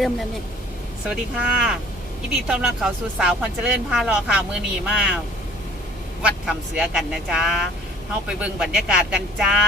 ริ่มแล้วแม่สวัสดีค่ะยินดีต้อนรับเข้าสู่สาวพันเจริญพารอค่ะมือนีมาวัดทำเสือกันนะจ๊ะเข้าไปเบิ่งบรรยากาศกันจ้า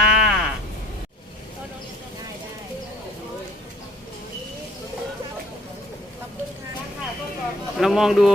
เรามองดู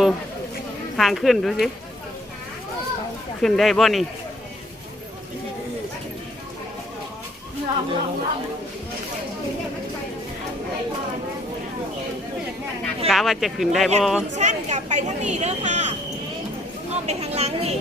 ทางขึ้นดูสิ ขึ้นได้บ่นี่ กาว่าจะขึ้นได้บ่ชั่นกลับไปทางนี้เด้อค่ะอ้อมไปทางล้างนี่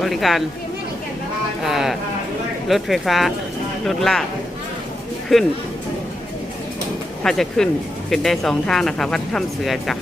บริการเอ่อรถไฟฟ้า รถลากขึ้น ถ้าจะขึ้นขึ้นได้สองทางนะคะ วัดถ้ำเสือจ้ะ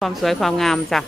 ความสวยความงามจ้ะ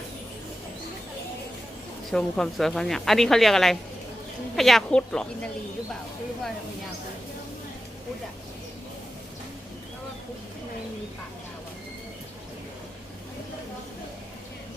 ชมความสวยความงามอันนี้เขาเรียกอะไร พญาครุดเหรอกินนาลีหรือเปล่าหรือว่าพยาคุพุดอะเพราะว่าพุดไม่มีปากยาวอะ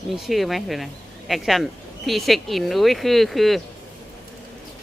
มีชื่อไหมคือไงแอคชั่นที่เช็คอินอุ้ยคือคือ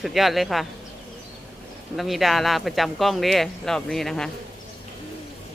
สุดยอดเลยค่ะเรามีดาราประจำกล้องด้วยรอบนี้นะคะ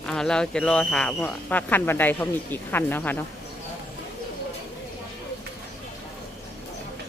อ่าเราจะรอถามว่าว่าขั้นบันไดเขามีกี่ขั้นนะคะเนาะ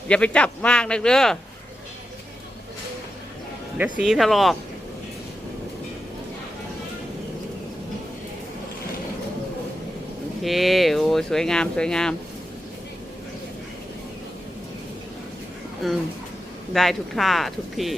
อย่าไปจับมากนะเด้อ เดี๋ยวสีถลอก โอเค โอ้สวยงามสวยงาม อืม ได้ทุกท่าทุกที่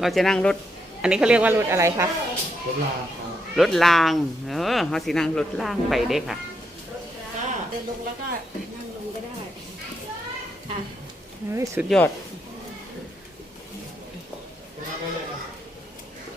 เราจะนั่งรถ อันนี้เขาเรียกว่ารถอะไรคะ รถลาครับรถราง เออเขาสินั่งรถรางไปเด้ค่ะก็เดินลงแล้วก็นั่งลงก็ได้อะ เฮ้ย สุดยอด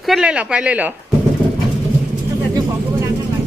ขึ้นเลยเหรอ ไปเลยเหรอถ้าเกิดเจ้าของก็ไปนั่งข้างหลัง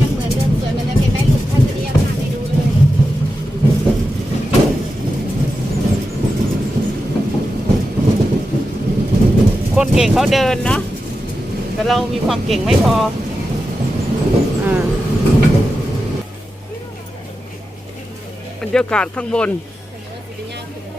ยังเหมือนเดิมสวยเหมือนเดิมเห็นไหมลูกท่านจะเรียกมาให้ดูเลยคนเก่งเขาเดินเนาะแต่เรามีความเก่งไม่พอ อ่า บรรยากาศข้างบน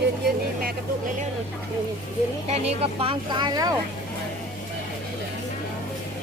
ยืนยืนนี่แม่กระตุกเร็วๆเลยยืนยืนนี่แค่นี้ก็ปางตายแล้ว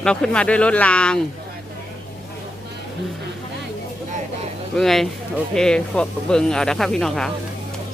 เราขึ้นมาด้วยรถรางเบื่อยโอเคขอเบิ่งเอานะคะพี่น้องค่ะ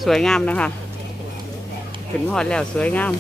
สวยงามนะคะขึ้นหอดแล้วสวยงาม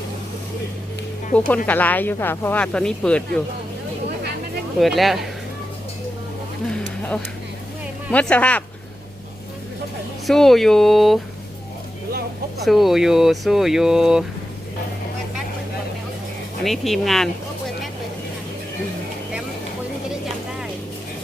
ผู้คนกระลายอยู่ค่ะ เพราะว่าตอนนี้เปิดอยู่ เปิดแล้วโอ้หมดสภาพ สู้อยู่ สู้อยู่ สู้อยู่ อันนี้ทีมงานแม่เปิดแต่คนที่จะได้จำได้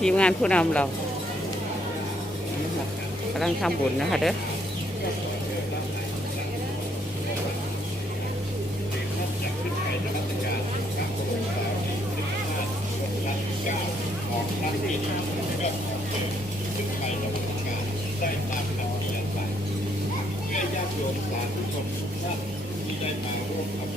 ทีมงานผู้นำเรากำลังทำบุญนะคะเด้อ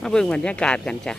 มาเบิ่งบรรยากาศกันจ้ะ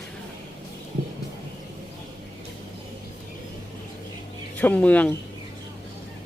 ชมเมือง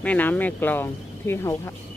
แม่น้ำแม่กลองที่เรา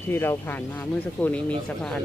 ที่เราผ่านมาเมื่อสักครู่นี้มีสะพาน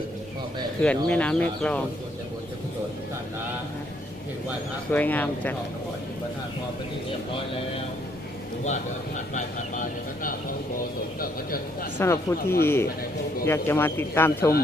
เขื่อนแม่น้ำแม่กลอง สวยงามจ้ะ สำหรับผู้ที่อยากจะมาติดตามชม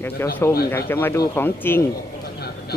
อยากจะชม อยากจะมาดูของจริง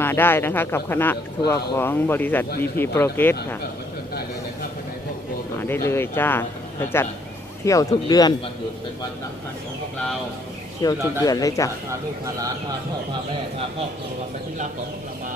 มาได้นะคะ กับคณะทัวร์ของบริษัท BP Progress ค่ะ มาได้เลยจ้าจะจัดเที่ยวทุกเดือนวันหยุดเป็นวันสำคัญของพวกเราเที่ยวทุกเดือนเลยจ้ะพาลูกพาหลานพาพ่อพาแม่พาครอบครัวเป็นที่รักของเรามา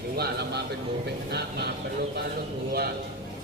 หรือว่าเรามาเป็นหมู่เป็นคณะมาเป็นรถบ้านรถทัวร์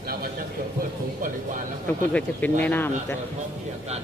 เราก็จะเพื่อเพื่อถูงบริวารแล้วตรงคุณก็จะเป็นแม่น้ำจ้ะท้องเที่ยวกัน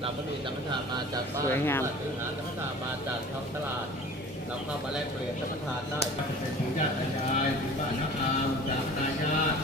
เราก็มีสัมปทานมาจากบ้านสวยงามซื้อหาสัมปทานมาจากท้องตลาด เราเข้ามาแลกเปลี่ยนสัมปทานได้เป็นผู้ญาติยายหรือบ้านนักอามจากนายญาติ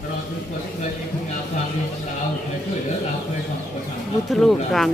ตลอดทุกคนที่เคยมีคุณงามความดีกับเราเคยช่วยเหลือเราเคยขอบคุณพุทธรูปกลาง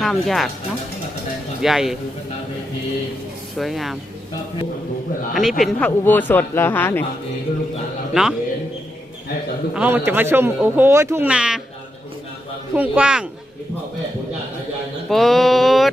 ข้ามยากเนาะใหญ่สวยงาม อันนี้เป็นพระอุโบสถเหรอฮะเนี่ยเนาะ เอาจะมาชม โอ้โห ทุ่งนา ทุ่งกว้างปด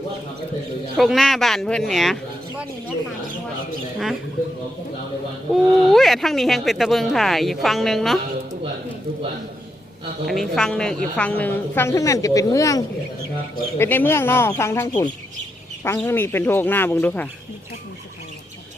ทุ่งหน้าบ้านเพื่อนแหมบ่นี่แม่มาจังว่าฮะอุ้ยอ่างนี้แหงเป็นตะเบิงค่ะ อีกฝั่งหนึ่งเนาะอันนี้ฝั่งหนึ่งอีกฝั่งหนึ่งฝั่งทั้งนั้นจะเป็นเมือง เป็นในเมืองเนาะฝั่งทั้งฝุ่นฝั่งทั้งนี้เป็นโทกหน้าบิ่งดูค่ะ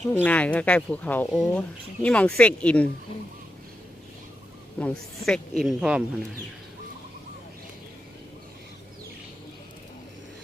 ทุ่งนาใกล้ๆภูเขา โอ้นี่มองเซกอิน มองเซ็กอินพร้อมหั่นนะ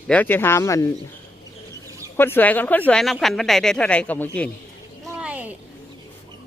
เดี๋ยวจะถามมันคนสวยก่อนคนสวยนับขันบันไดได้เท่าไหร่กับเมื่อกี้ร้อย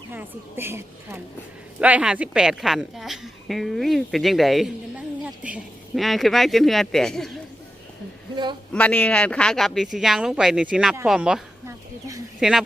ห้าสิบแปดคันร้อยห้าสิบแปดขันจ้าเฮ้ยเป็นยังไงกินกันบ้างเนี่ยแต่ง่ายขึ้นมากจนเหือแตกเนาะมันนี่ขากลับดิสิย่างลงไปนี่สินับพร้อมบ่นับที่จ้าสินับ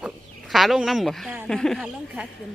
ขาลงน้ำบ่ จ้านับคันลงคันขึ้น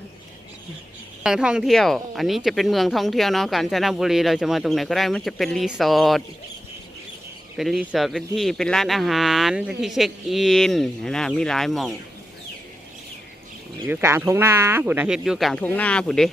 เมืองท่องเที่ยว อันนี้จะเป็นเมืองท่องเที่ยวเนาะกาญจนบุรีเราจะมาตรงไหนก็ได้มันจะเป็นรีสอร์ทเป็นรีสอร์ทเป็นที่เป็นร้านอาหาร เป็นที่เช็คอินเห็นนะมีหลายหม่องอยู่กลางทุ่งนาผุดนะเฮ็ดอยู่กลางทุ่งนาผุดเด้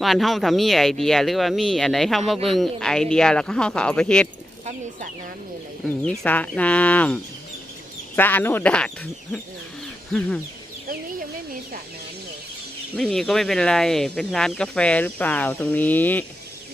บ้านเฮาถ้ามีไอเดีย หรือว่ามีอันไหนเฮามาเบิ่งไอเดียแล้วก็เฮาก็เอาไปเฮ็ดเขามีสระน้ำมีอะไรอืมมีสระน้ำสระอนุดาตตรงนี้ยังไม่มีสระน้ำเลย ไม่มีก็ไม่เป็นไร เป็นร้านกาแฟหรือเปล่าตรงนี้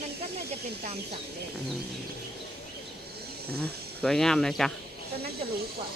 มันก็น่าจะเป็นตามสระเลยอะสวยงามนะจ๊ะตอนนั้นจะรู้กว่า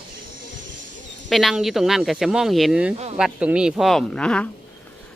ไปนั่งอยู่ตรงนั้นก็จะมองเห็นอ๋อ วัดตรงนี้พร้อมนะคะ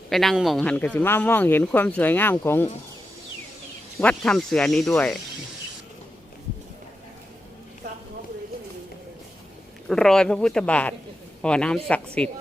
ไปนั่งมองหันก็จะมามองเห็นความสวยงามของวัดถ้ำเสือนี้ด้วย รอยพระพุทธบาทบ่อน้ำศักดิ์สิทธิ์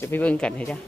จะไปเบิ่งกันให้จ้ะ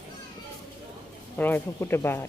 รอยพระพุทธบาท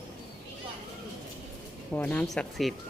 บ่อน้ำศักดิ์สิทธิ์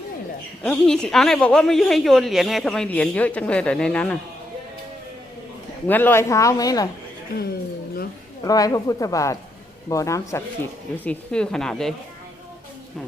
ไม่เหรอเออมีสิเอาไหนบอกว่าไม่ให้โยนเหรียญไงทำไมเหรียญเยอะจังเลยแต่ในนั้นอะ เหมือนรอยเท้าไหมล่ะอืมเนาะรอยพระพุทธบาทบ่อน้ำศักดิ์สิทธิ์ดูสิคือขนาดเลยอะ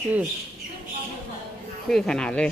คือคือขนาดเลย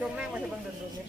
ช่วงแม่งมาจะบังเดินดูเนี่ย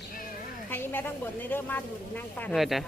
ใครแม่ทั้งบนในเรื่องมาดูนั่งป้าเออจ้ะ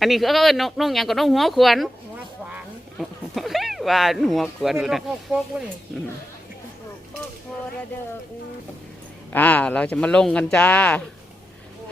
อันนี้ก็เอิ้นนกนกหยังก็นกหัวขวนหัวขวางว่าหัวขวนเป็ดูนนนะกโคกโคกวะนี่อืมโคกโคระเดิกอ่า เราจะมาลงกันจ้า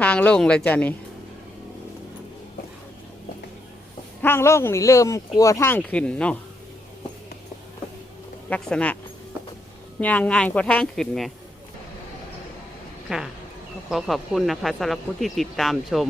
ทางลงเลยจ้านี่ทางลงนี่เริ่มกลัวทางขึ้นเนาะลักษณะย่างง่ายกว่าทางขึ้นไหม ค่ะ ขอขอบคุณนะคะสำหรับผู้ที่ติดตามชม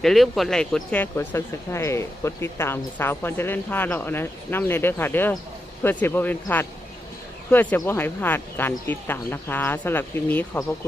อย่าลืมกดไลค์กดแชร์กดซับสไครต์กดติดตามสาวพรจะเล่นผ้าเรานะน้ำในเด้อค่ะเด้อเพื่อเสียบเป็นพลาดเพื่อเสียบ่ใหายพลาดการติดตามนะคะสำหรับคลิปนี้ขอบพระคุณ